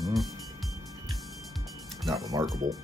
Mm. Not remarkable.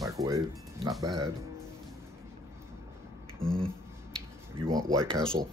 Microwave, not bad. Mm. If you want White Castle,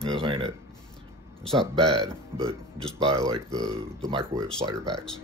this ain't it. It's not bad, but just buy like the, the microwave slider packs.